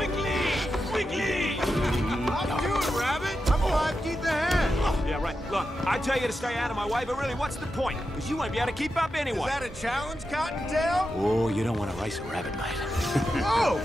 Quickly! Quickly! I'll do it, Rabbit. I'm five teeth ahead. Yeah, right. Look, I tell you to stay out of my way, but really, what's the point? Because you won't be able to keep up anyway. Is that a challenge, Cottontail? Oh, you don't want to race a rabbit, mate. Oh!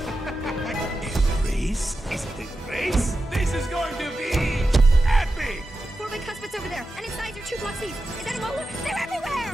Race? Is it a race? This is going to be epic! Four big cuspids over there, and inside are two glossies. Is that a molar? They're everywhere!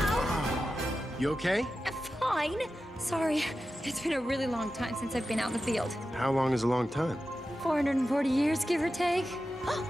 Ow. You okay? I'm fine. Sorry. It's been a really long time since I've been out in the field. How long is a long time? 440 years, give or take. Oh.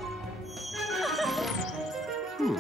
Hmm.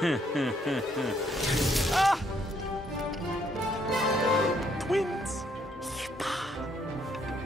Twins.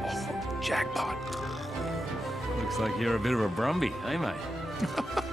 Oh, jackpot. Looks like you're a bit of a Brumby, ain't I?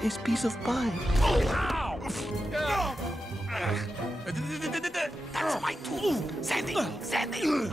It's piece of pie. Oh, That's my tool. Sandy, Sandy.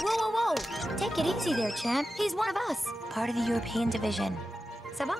Whoa, whoa, whoa! Take it easy there, champ. He's one of us, part of the European division. Ça va?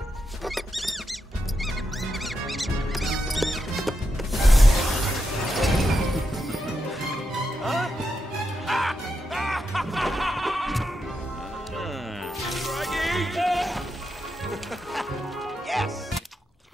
Yes.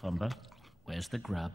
Pumbaa, where's the grub?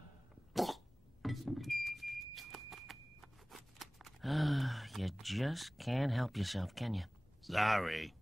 Ah, you just can't help yourself, can you? Sorry.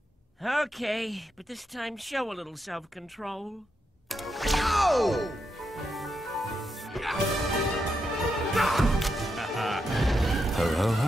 Okay, but this time show a little self-control. Ho,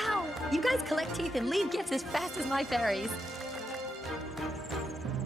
Wow! You guys collect teeth and leave gifts as fast as my fairies.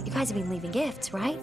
You guys have been leaving gifts, right?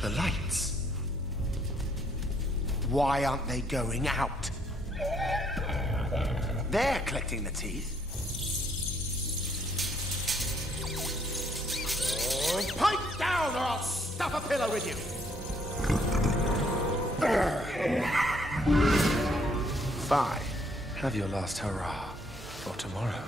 The lights. Why aren't they going out? They're collecting the teeth. Pipe down or I'll stuff a pillow with you. Five. Have your last hurrah. For tomorrow,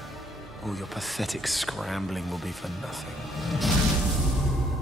all your pathetic scrambling will be for nothing.